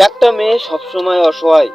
একটা মেয়ে সবসময় অসহায়,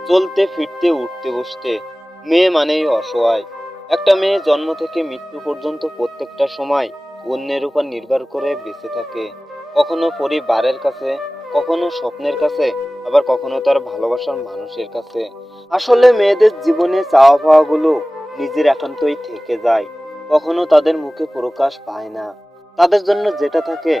চলতে, ফিরতে, উঠতে, বসতে। মেয়ে মানেই অসহায়। একটা মেয়ে জন্ম থেকে মৃত্যু পর্যন্ত প্রত্যেকটা সময় অন্যের উপর নির্ভর করে বেঁচে থাকে। কখনো পরিবারের কাছে, কখনো স্বপ্নের কাছে, আবার কখনো তার ভালোবাসার মানুষের কাছে। আসলে মেয়েদের জীবনে চাওয়া পাওয়াগুলো নিজের একান্তই থেকে যায়। কখনো তাদের মুখে প্রকাশ পায় না। তাদের জন্য যেটা থাকে,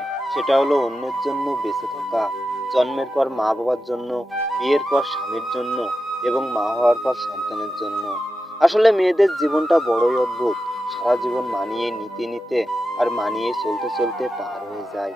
সেটা হলো অন্যের জন্য বেঁচে থাকা। জন্মের পর মা বাবার জন্য, বিয়ের পর স্বামীর জন্য এবং মা হওয়ার পর সন্তানের জন্য। আসলে মেয়েদের জীবনটা বড়ই অদ্ভুত। সারা জীবন মানিয়ে নিতে নিতে আর মানিয়ে চলতে চলতে পার হয়ে যায়।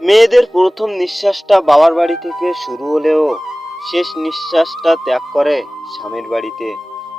মেয়েদের প্রথম নিঃশ্বাসটা বাবার বাড়ি থেকে শুরু হলেও শেষ নিঃশ্বাসটা ত্যাগ করে স্বামীর বাড়িতে।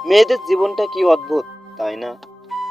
মেয়েদের জীবনটা কি অদ্ভুত, তাই না?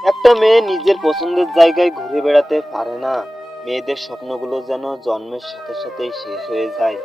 একটা মেয়ে নিজের পছন্দের জায়গায় ঘুরে বেড়াতে পারে না। মেয়েদের স্বপ্নগুলো যেন জন্মের সাথে সাথেই শেষ হয়ে যায়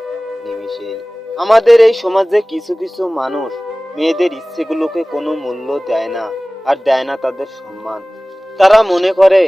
নিমিষেই। আমাদের এই সমাজে কিছু কিছু মানুষ মেয়েদের ইচ্ছেগুলোকে কোনো মূল্য দেয় না আর দেয় না তাদের সম্মান। তারা মনে করে,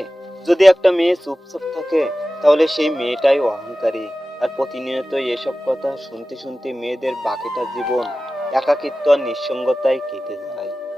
যদি একটা মেয়ে চুপচাপ থাকে, তাহলে সেই মেয়েটাই অহংকারী। আর প্রতিনিয়ত এসব কথা শুনতে শুনতে মেয়েদের বাকিটা জীবন একাকিত্ব আর নিঃসঙ্গতায় কেটে যায়।